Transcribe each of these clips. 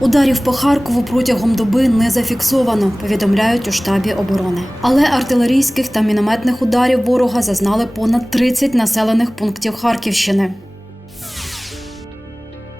Ударів по Харкову протягом доби не зафіксовано, повідомляють у штабі оборони. Але артилерійських та мінометних ударів ворога зазнали понад 30 населених пунктів Харківщини.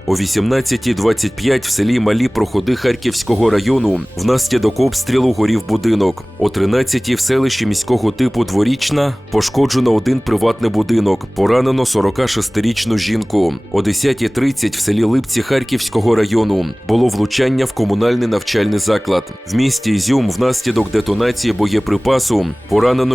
О 18.25 в селі Малі проходи Харківського району внаслідок обстрілу горів будинок. О 13.00 в селищі міського типу Дворічна пошкоджено один приватний будинок. Поранено 46-річну жінку. О 10.30 в селі Липці Харківського району було влучання в комунальний навчальний заклад. В місті Ізюм внаслідок детонації боєприпасу поранено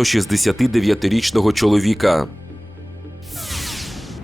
69-річного чоловіка.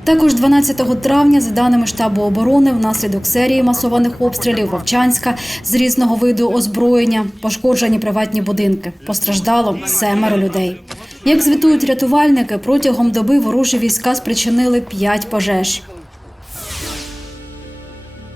Також 12 травня, за даними штабу оборони, внаслідок серії масованих обстрілів Вовчанська з різного виду озброєння пошкоджені приватні будинки. Постраждало семеро людей. Як звітують рятувальники, протягом доби ворожі війська спричинили п'ять пожеж.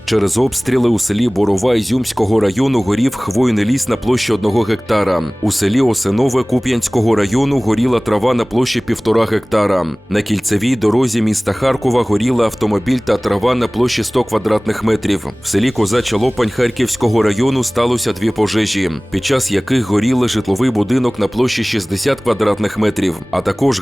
Через обстріли у селі Борова Ізюмського району горів хвойний ліс на площі одного гектара. У селі Осинове Куп'янського району горіла трава на площі півтора гектара. На кільцевій дорозі міста Харкова горіла автомобіль та трава на площі 100 квадратних метрів. В селі Козача Лопань Харківського району сталося дві пожежі, під час яких горіли житловий будинок на площі 60 квадратних метрів, а також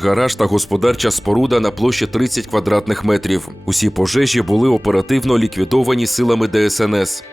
гараж та господарча споруда на площі 30 квадратних метрів. Усі пожежі були оперативно ліквідовані силами ДСНС.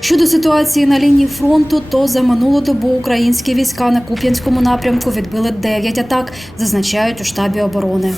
Щодо ситуації на лінії фронту, то за минулу добу українські війська на Куп'янському напрямку відбили 9 атак, зазначають у штабі оборони.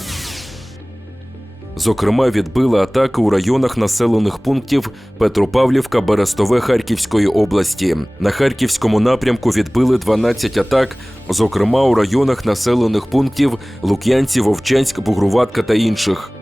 Зокрема, відбили атаки у районах населених пунктів Петропавлівка, Берестове Харківської області. На харківському напрямку відбили 12 атак, зокрема у районах населених пунктів Лук'янці, Вовчанськ, Бугруватка та інших.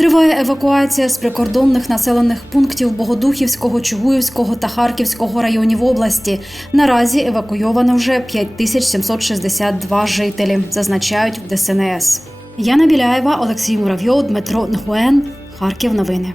Триває евакуація з прикордонних населених пунктів Богодухівського, Чугуївського та Харківського районів області. Наразі евакуйовано вже 5762 жителі, зазначають в ДСНС. Яна Біляєва, Олексій Муравйов, Дмитро Нгуен. Харків новини.